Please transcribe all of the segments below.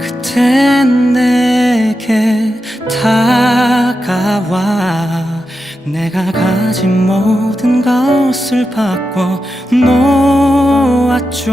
그땐 내게 다가와. 내가 가진 모든 것을 바꿔 놓았죠.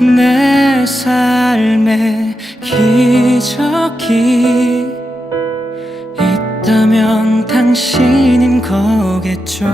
내 삶의 기적이 있다면 당신인 거겠죠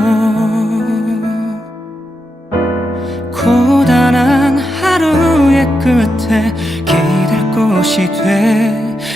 하루의 끝에 기댈 곳이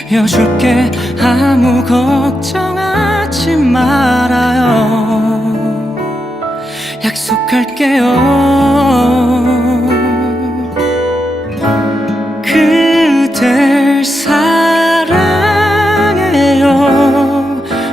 되어줄게. 아무 걱정하지 말아요. 약속할게요. 그댈 사랑해요.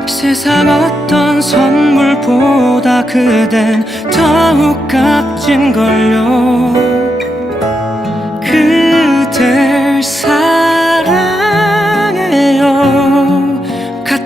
세상 어떤 선물보다 그댄 더욱 값진걸요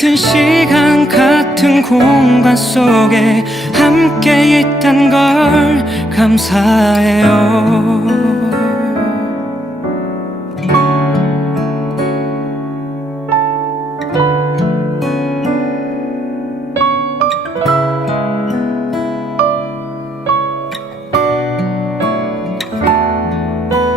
같은 시간 같은 공간 속에 함께 있단 걸 감사해요.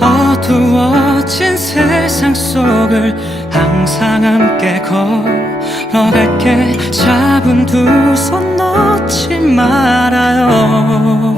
어두워진 세상 속을 항상 함께 걸어갈게. 잡은 두 손 놓지 말아요.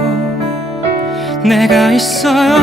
내가 있어요.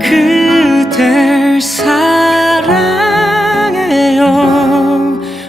그댈 사랑해요.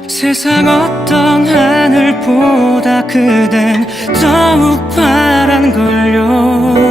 세상 어떤 하늘보다 그댄 더욱 파란걸요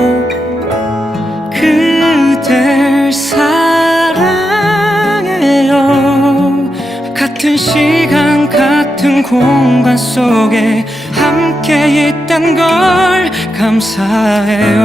시간 같은 공간 속에 함께 있단 걸 감사해요.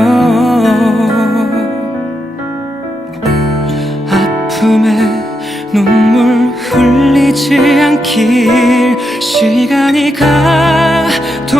아픔에 눈물 흘리지 않길 시간이 가도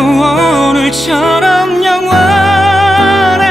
오늘처럼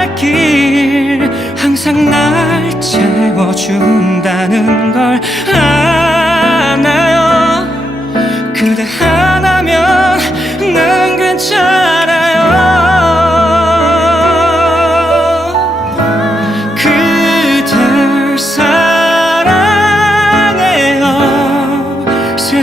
영원하길 항상 날 채워준다는 걸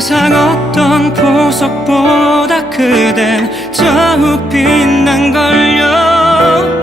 세상 어떤 보석보다 그댄 더욱 빛난 걸요.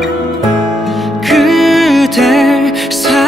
그댈 사랑해요.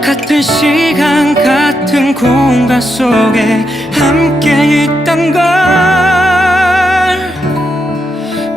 같은 시간 같은 공간 속에 함께 있단 걸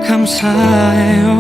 감사해요.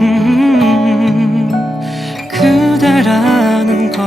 음, 그대라는 걸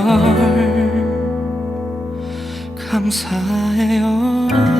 감사해요